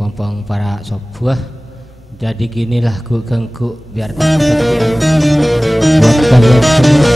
pompong para sop buah, jadi gini ku kengku biar tak buat kalian semua.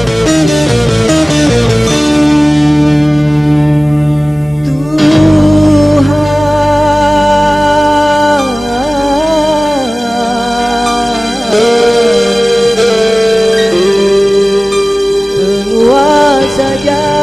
Saja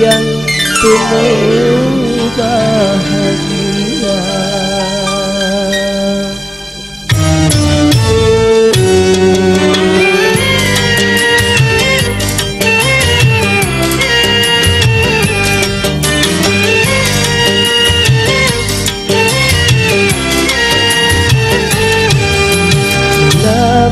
dân tôi mới ta hết.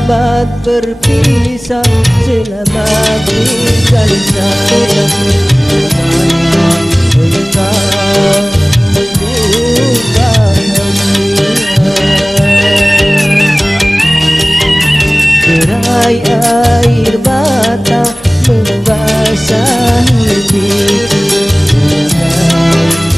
selamat berpisah selamat tinggal saya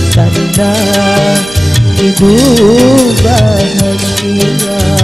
Tanda hidup bahagia.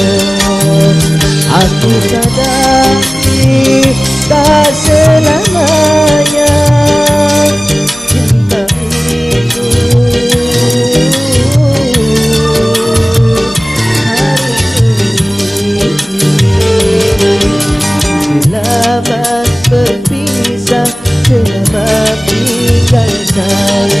berpisah. Selamat tinggal saya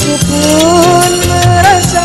Aku pun merasa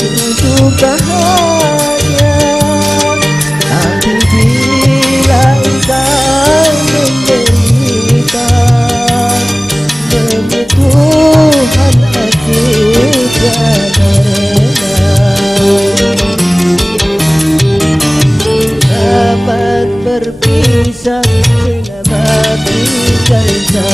Itu juga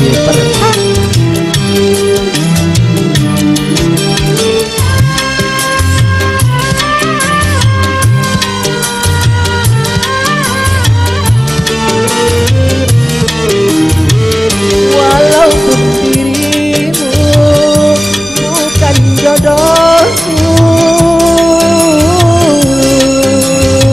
Gracias.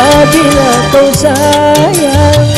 Bisa bila kau sayang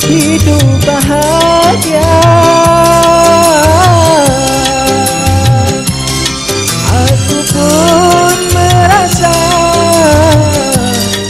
Hidup bahagia. Aku pun merasa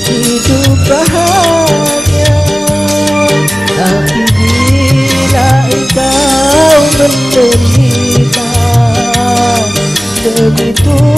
Hidup bahagia. Tapi bila engkau menderita Begitu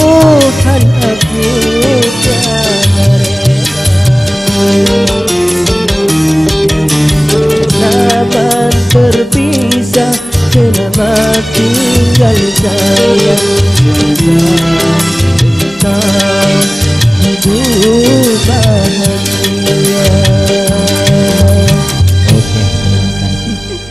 berpisah Kenapa tinggal saya.